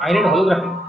I don't holography.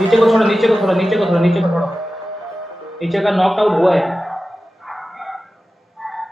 नीचे को छोड़ो, नीचे को छोड़ो, नीचे को छोड़ो, नीचे को छोड़ो। नीचे का नॉकआउट हुआ है।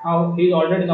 हाँ ही ऑलरेडी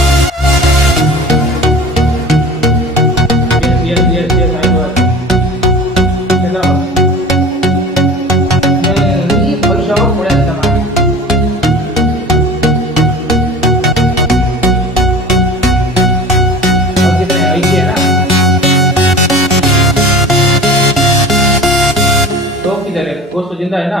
जगह गोश्त जिंदा है ना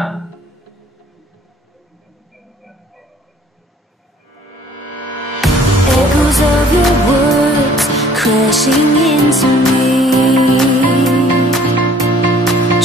Echoes of your words crashing into me.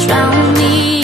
Drown me